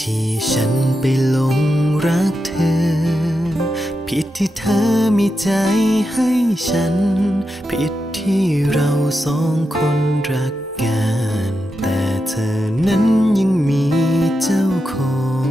ที่ฉันไปหลงรักเธอ ผิดที่เธอมีใจให้ฉัน ผิดที่เราสองคนรักกัน แต่เธอนั้นยังมีเจ้าของ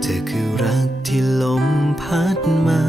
เธอคือรักที่ลมพัดมา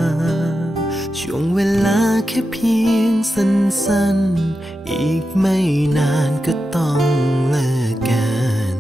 ช่วงเวลาแค่เพียงสั้นๆ อีกไม่นานก็ต้องเลิกกัน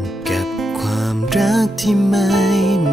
รักที่ไม่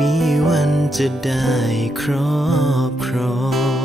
มีวันจะได้ครอบครอ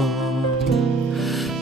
ง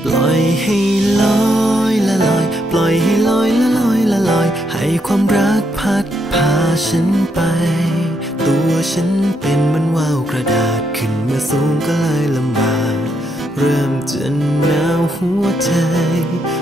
ปล่อยให้ลอยละลอย ปล่อยให้ลอยละลอยละลอย ให้ความรักพัดพาฉันไป ตัวฉันเป็นเหมันว่าวกระดาษขึ้นมาสูงก็เลยลำบากเริ่มจะหนาวหัวใจ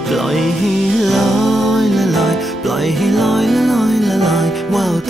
ปล่อยให้ลอย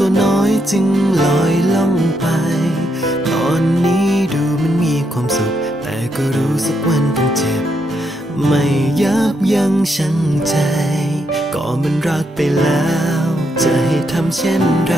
ตัวน้อยจึงลอยล่องไป ตอนนี้ดูมันมีความสุข แต่ก็รู้สึกวันต้องเจ็บ ไม่ยับยั้งชั่งใจ ก็มันรักไปแล้ว จะให้ทำเช่นไร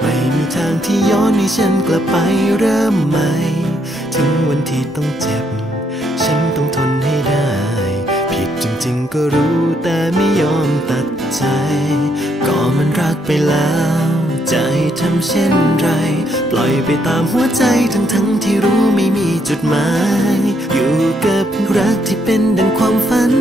ไม่มีทางที่ย้อนให้ฉันกลับไปเริ่มใหม่ ถึงวันที่ต้องเจ็บ ฉันต้องทนให้ได้ ผิดจริงๆก็รู้แต่ไม่ยอมตัดใจ ก็มันรักไปแล้ว ใจทำเช่นไร ปล่อยไปตามหัวใจทั้งทั้งที่รู้ไม่มีจุดหมาย อยู่กับรักที่เป็นดังความฝัน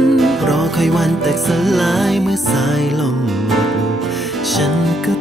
รอคอยวันแตกสลายเมื่อสายลมหมดฉันก็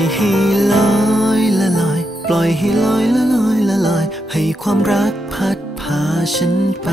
อยให้ลอยละลอย ปล่อยให้ลอยละลอยละลอย ให้ความรักพัดพาฉันไป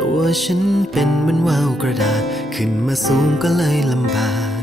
ตัวฉันเป็นเหมือนว่าวกระดาษ ขึ้นมาสูงก็เลยลำบาก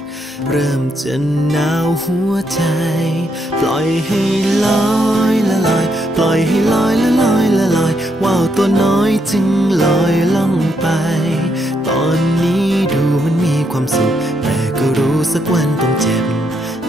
เริ่มจะหนาวหัวใจ ปล่อยให้ลอยละลอย ปล่อยให้ลอยละลอยละลอยว่าวตัวน้อยจึงลอยล่องไป ตอนนี้ดูมันมีความสุข แต่ก็รู้สักวันต้องเจ็บ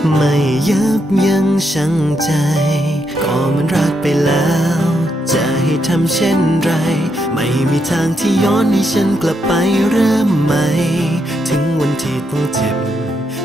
ไม่ยับยั้งชั่งใจ ก็มันรักไปแล้ว จะให้ทำเช่นไร ไม่มีทางที่ย้อนให้ฉันกลับไปเริ่มใหม่ ถึงวันที่ต้องเจ็บ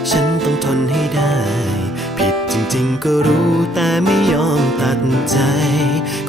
ฉันต้องทนให้ได้ ผิดจริงๆก็รู้แต่ไม่ยอมตัดใจ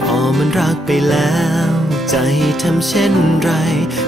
ก็มันรักไปแล้ว ใจทำเช่นไร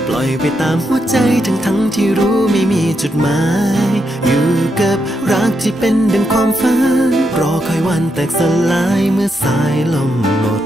ปล่อยไปตามหัวใจทั้งทั้งที่รู้ไม่มีจุดหมาย อยู่กับรักที่เป็นดังความฝัน รอคอยวันแตกสลายเมื่อสายลมหมด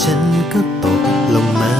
ฉันก็ตกลงมา